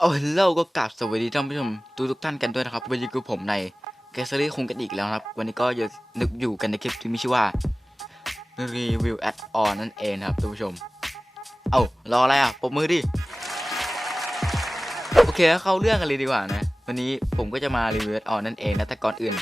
เอาเฮลโลก็กราบสวัสดีท่านผู้ชมทุกทุกท่านกันด้วยนะครับวันนี้คือผมในเกสซี่คงกันอีกแล้วครับ วันนี้ก็จะนึกอยู่กันในคลิปที่มีชื่อว่ารีวิวแอดออนนั่นเองนะครับท่านผู้ชม เอารออะไรอะปรบมือดิโอเคเข้าเรื่องกันเลยดีกว่านะ วันนี้ผมก็จะมารีวิวแอดออนนั่นเองนะแต่ก่อนอื่น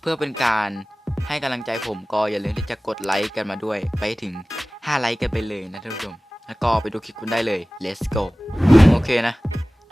เพื่อเป็นการให้กำลังใจผมก็อย่าลืมที่จะกดไลค์กันมาด้วย ไปถึง 5 ไลค์กันไปเลยนะท่านผู้ชม แล้วก็ไปดูคลิปคุณได้เลย let's go โอเคนะ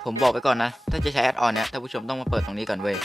ผมบอกไปก่อนนะ ถ้าจะใช้แอดออนเนี่ยท่านผู้ชมต้องมาเปิดตรงนี้ก่อนเว้ย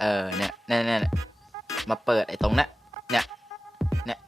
เออเนี่ยเนี่ยเนี่ยมาเปิดไอ้ตรงเนี้ยเนี่ยเนี่ย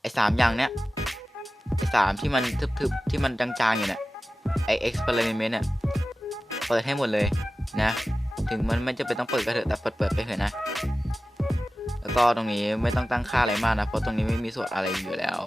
ไอ้สามอย่างเนี้ยไอ้สามที่มันทึบๆที่มันจางๆอยู่เนี่ยไอ้ experiment เนี่ยเปิดให้หมดเลยนะ ถึงมันไม่จะเป็นต้องเปิดก็เถอะแต่เปิดเปิดไปเถอะนะ แล้วก็ตรงนี้ไม่ต้องตั้งค่าอะไรมากนะ เพราะตรงนี้ไม่มีส่วนอะไรอยู่แล้ว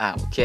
อ่าโอเค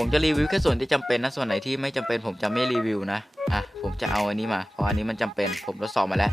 ผมจะรีวิวแค่ส่วนที่จำเป็นนะส่วนไหนที่ไม่จำเป็นผมจะไม่รีวิวนะอะผมจะเอาอันนี้มาเพราะอันนี้มันจำเป็น ผมทดสอบมาแล้ว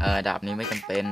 เออดาบนี้ไม่จำเป็น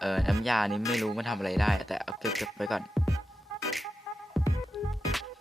เออน้ำยานี้ไม่รู้มันทำอะไรได้ แต่เอาเก็บเก็บไว้ก่อน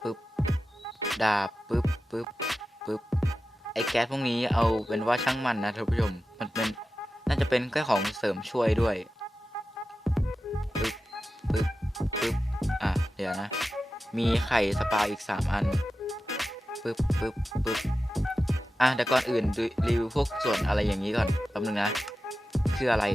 ปึ๊บดาบปึ๊บปึ๊บปึ๊บไอแก๊สพวกนี้เอาเป็นว่าช่างมันนะท่านผู้ชมมันเป็นน่าจะเป็นแค่ของเสริมช่วยด้วยปึ๊บปึ๊บปึ๊บอะเดี๋ยวนะ มีไข่สปาอีก 3 อันปึ๊บปึ๊บปึ๊บอะแต่ก่อนอื่นรีวิวพวกส่วนอะไรอย่างนี้ก่อนแป๊บนึงนะ คืออะไร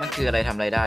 มันคืออะไรทำอะไรได้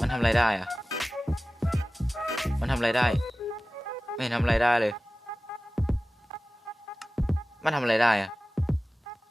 มันทำอะไรได้อะมันทำอะไรได้ ไม่เห็นทำอะไรได้เลย มันทำอะไรได้อะ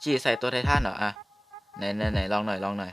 ฉีดใส่ตัวไททันเหรออะไหนไหนไหนลองหน่อยลองหน่อย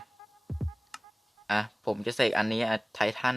อะ ผมจะเสกอันนี้อะไททัน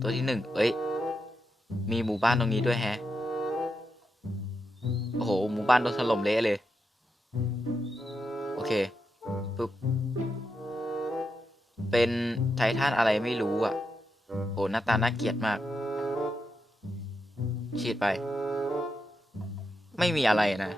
ตัวที่หนึ่งเอ้ย มีหมู่บ้านตรงนี้ด้วยแฮะ โอ้โห หมู่บ้านโดนถล่มเละเลย โอเค ปึ๊บ เป็นไททันอะไรไม่รู้อะ โห หน้าตาน่าเกลียดมาก ฉีดไป ไม่มีอะไรนะ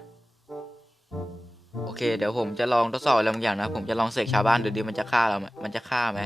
โอเค เดี๋ยวผมจะลองทดสอบอะไรบางอย่างนะ ผมจะลองเสกชาวบ้านดูดิมันจะฆ่าเราไหมมันจะฆ่าไหม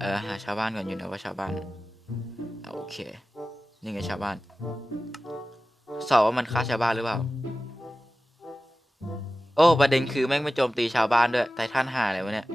เออหาชาวบ้านก่อนอยู่นะว่าชาวบ้านโอเค นี่ไงชาวบ้าน สอบว่ามันฆ่าชาวบ้านหรือเปล่า โอ้ประเด็นคือแม่งไม่โจมตีชาวบ้านด้วยไททันหาอะไรวะเนี่ย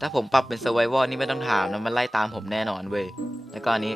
ถ้าผมปรับเป็น s u r v i v a l นี่ไม่ต้องถามนะมันไล่ตามผมแน่นอนเว้ย แล้วก็อันนี้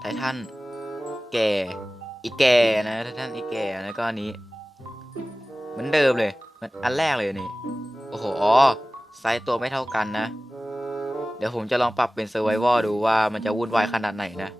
ไททันแก่ อีแก่นะไททันอีแก่แล้วก็อันนี้ เหมือนเดิมเลยเหมันอันแรกเลยนี่ โอ้โห อ๋อ ไซส์ตัวไม่เท่ากันนะ เดี๋ยวผมจะลองปรับเป็น Survival ดูว่ามันจะวุ่นวายขนาดไหนนะ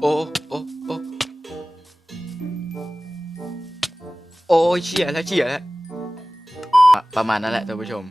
โอ้โอ้โอ้โอ้ยเฉียแล้วเฉียแล้วอะประมาณนั้นแหละท่านผู้ชม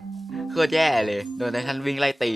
โคตรแย่เลย โดนไททันวิ่งไล่ตี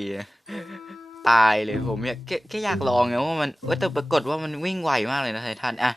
ตายเลยผมเนี่ยแค่แค่อยากลองไงว่ามันเว้ยแต่ปรากฏว่ามันวิ่งไวมากเลยนะไททันอะ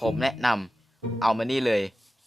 ผมแนะนำ เอามานี่เลย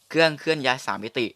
เครื่องเคลื่อนย้ายสามมิติ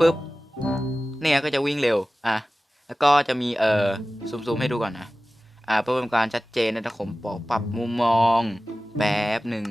ปุ๊บเนี่ยก็จะวิ่งเร็วอะแล้วก็จะมีเอ่อซูมๆให้ดูก่อนนะอ่าเพื่อเป็นการชัดเจนนะผมปอปรับมุมมองแป๊บหนึ่ง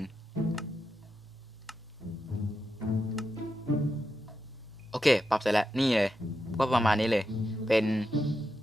โอเค ปรับเสร็จแล้วนี่เลย ก็ประมาณนี้เลย เป็น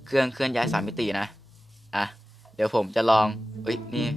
เครื่องเคลื่อนย้ายสามมิตินะอะเดี๋ยวผมจะลองเอ้ยนี่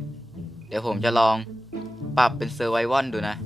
เดี๋ยวผมจะลองปรับเป็นเซอร์ไววอนดูนะ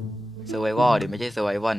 เซอร์ไววอลเดี๋ยวไม่ใช่เซอร์ไววอน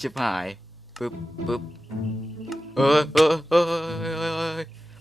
ชิบหายปึ๊บปึ๊บเออเออเออเออเออเออ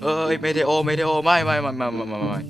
เออไม่ได้โอไม่ได้โอไม่ไม่ไม่ไม่ไม่ไม่ไม่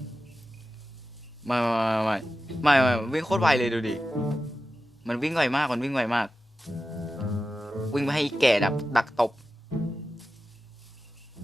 ไม่ไม่ไม่ไม่ไม่วิ่งโคตรไวเลยดูดิมันวิ่งไวมากมันวิ่งไวมาก วิ่งไปให้อีแก่ดักดักตบ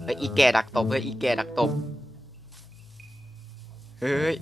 เฮ้ยอีแก่ดักตบเฮ้ยอีแก่ดักตบเฮ้ย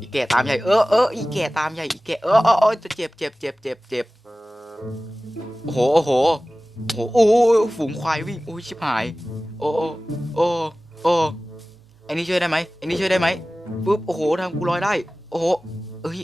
อีแก่ตามใหญ่เออเอออีแก่ตามใหญ่อีแก่เออเออเออจะเจ็บเจ็บเจ็บเจ็บเจ็บ โอ้โห โอ้โห โอ้โหโอ้โหฝูงควายวิ่งโอ้ยชิบหาย โอ้โอ้โอ้โอ้ไอ้นี่ช่วยได้ไหมไอ้นี่ช่วยได้ไหมปุ๊บ โอ้โหทำกูลอยได้ โอ้โหเอ้ย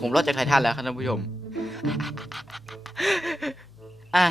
ผมรอดจากไททันแล้วครับท่านผู้ชม อะ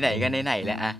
ไหนๆก็ไหนๆแล้วอะ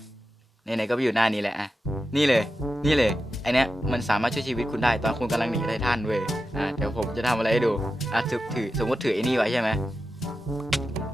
ไหนๆก็ไปอยู่หน้านี้แหละอะ นี่เลย นี่เลยไอเนี้ยมันสามารถช่วยชีวิตคุณได้ตอนคุณกำลังหนีไททันเว้ย อะเดี๋ยวผมจะทำอะไรให้ดู อะถือถือสมมติถือไอ้นี่ไว้ใช่ไหม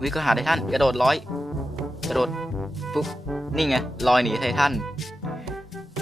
วิ่งก็หาไททันกระโดดร้อยกระโดดปุ๊บนี่ไงลอยหนีไททัน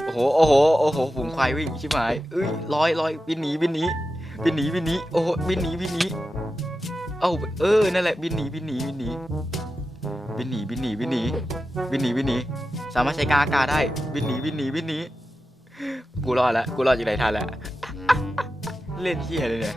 โอ้โหโอ้โหโอ้โหฝูงควายวิ่งชิบหายเอ้ยลอยลอยบินหนีบินหนีบินหนีบินหนีโอ้โหบินหนีบินหนีเอ้าเออนั่นแหละบินหนีบินหนีบินหนีบินหนีบินหนีบินหนีบินหนีบินหนีสามารถใช้กาอากาศได้บินหนีบินหนีบินหนีกูรอดแล้วกูรอดอยู่ในทันแล้วเล่นเที่ยเลยเนี่ย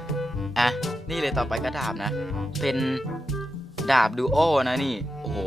อะนี่เลยต่อไปก็ดาบนะ เป็น ดาบดูโอนะนี่ โอ้โห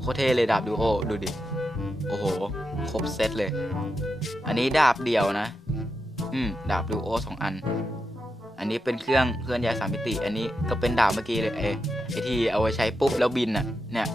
โคเท่เลยดาบดูโอดูดิ โอ้โห ครบเซตเลย อันนี้ดาบเดี่ยวนะ อืม ดาบดูโอสองอัน อันนี้เป็นเครื่องเคลื่อนย้ายสามมิติ อันนี้ก็เป็นดาบเมื่อกี้เลยไอ้ไอที่เอาไว้ใช้ปุ๊บแล้วบินอะ เนี่ย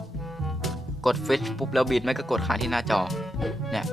กดฟิชปุ๊บแล้วบินไม่ก็กดค้างที่หน้าจอ เนี่ย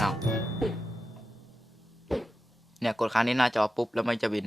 อ้าเนี่ยกดค้างที่หน้าจอปุ๊บแล้วมันจะบิน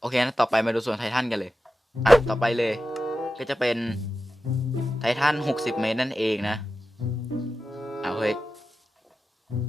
โอเคนะต่อไปมาดูส่วนไททันกันเลยอะต่อไปเลย ก็จะเป็นไททัน60 เมตรนั่นเองนะ เอาเฮ้ย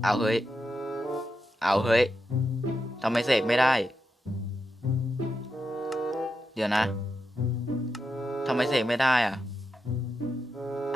เอาเฮ้ย เอาเฮ้ยทำไมเสกไม่ได้ เดี๋ยวนะทำไมเสกไม่ได้อะ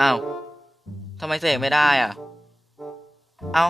อ้าวทำไมเสกไม่ได้อะ เอ้า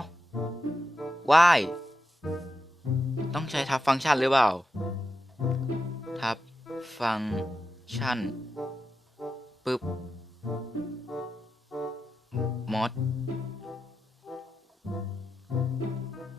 ว่าย ต้องใช้ทับฟังก์ชันหรือเปล่า ทับฟังก์ชัน ปึ๊บมอด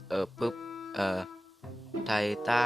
เออปึ๊บ เออไทต้า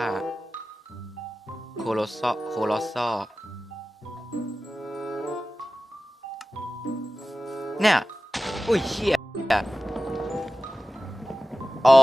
โคโลซอโคโลซอเนี่ย อุ้ยเชี่ยอ๋อ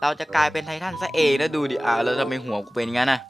เราจะกลายเป็นไททันซะเองนะดูดิ อะแล้วทำไมหัวกูเป็นงั้นน่ะ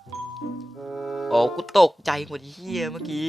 อ๋อ กูตกใจหมดเฮียเมื่อกี้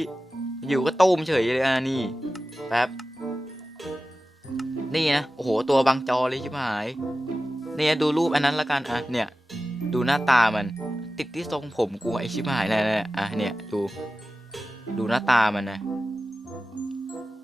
อยู่ก็ตูมเฉยเลยอะนี่แป๊บนี่นะโอ้โหตัวบางจอเลยชิบหายเนี่ยดูรูปอันนั้นละกันอะเนี่ย ดูหน้าตามัน ติดที่ทรงผมกูไอชิบหายแล้วนะอะเนี่ยดู ดูหน้าตามันนะ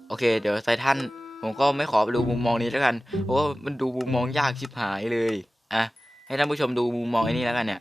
โอเค เดี๋ยวไซทันผมก็ไม่ขอไปดูมุมมองนี้แล้วกันเพราะว่ามันดูมุมมองยากชิบหายเลยอะให้ท่านผู้ชมดูมุมมองไอ้นี่แล้วกันเนี่ย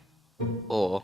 โอ้โห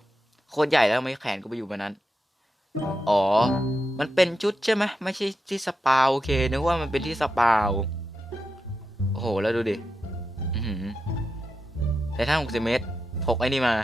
โคตรใหญ่แล้วไม่แขนก็ไปอยู่บนนั้น อ๋อ มันเป็นชุดใช่ไหมไม่ใช่ที่สปาโอเคนึกว่ามันเป็นที่สปาโอ้โห แล้วดูดิอือหือไททันหกสิบเมตรพกไอ้นี่มา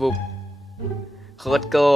บุบโคตรโก้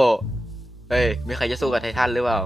เฮ้ยมีใครจะสู้กับไททันหรือเปล่า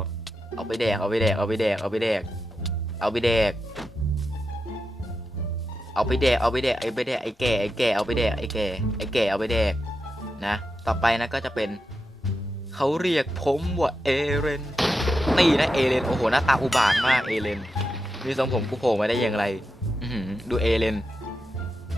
เอาไปแดก เอาไปแดก เอาไปแดก เอาไปแดก เอาไปแดก เอาไปแดก เอาไปแดก ไอ้ไปแดก ไอ้แก่ ไอ้แก่ เอาไปแดก ไอ้แก่ ไอ้แก่ เอาไปแดก นะ ต่อไปนะก็จะเป็น เขาเรียกผมว่าเอเรน นี่นะเอเลน โอ้โห หน้าตาอุบาทมากเอเลนมีทรงผมกูโผล่มาได้อย่างไรดูเอเลน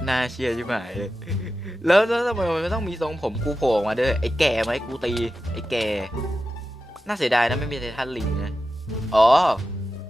น่าเชียร์ใช่ไหมแล้วแล้วทำไมมันต้องมีทรงผมกูโผล่มาด้วยไอ้แก่ไหมกูตี ไอ้แก่ น่าเสียดายนะไม่มีไททันลิงนะ อ๋อ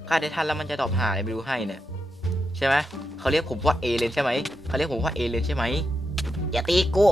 ค่าไททันแล้วมันจะตอบหาอะไรไม่รู้ให้เนี่ย ใช่ไหมเขาเรียกผมว่าเอเลนใช่ไหมเขาเรียกผมว่าเอเลนใช่ไหมอย่าตีกู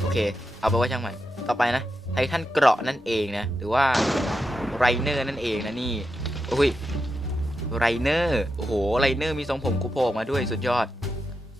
โอเค เอาไปว่าช่างมันต่อไปนะ ททันเกราะนั่นเองนะ หรือว่าไรเนอร์นั่นเองนะนี่โอ้ยไรเนอร์โอ้โหไรเนอร์มีทรงผมกูโผล่ออกมาด้วยสุดยอด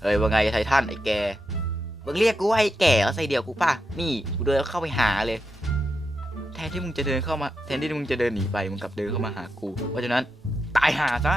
เอ้ยว่าไงไททันไอ้แกมึงเรียกกูว่าไอ้แก่เอาใส่เดียวกูป่ะนี่กูเดินเข้าไปหาเลย แทนที่มึงจะเดินเข้ามา แทนที่มึงจะเดินหนีไปมึงกลับเดินเข้ามาหากู เพราะฉะนั้น ตายหาซะ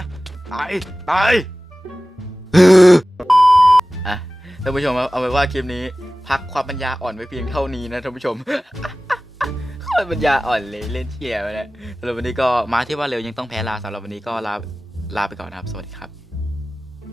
ตายตายอะท่านผู้ชมครับเอาไว้ว่าคลิปนี้ พักความปัญญาอ่อนไว้เพียงเท่านี้นะท่านผู้ชม ปัญญาอ่อนเลยเล่นเที่ยวนะสำหรับวันนี้ก็มาที่ว่าเร็วยังต้องแพ้ลาสำหรับวันนี้ก็ลาลาไปก่อนนะครับ สวัสดีครับ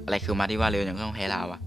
อะไรคือมาที่ว่าเร็วยังต้องแพ้ลาวะ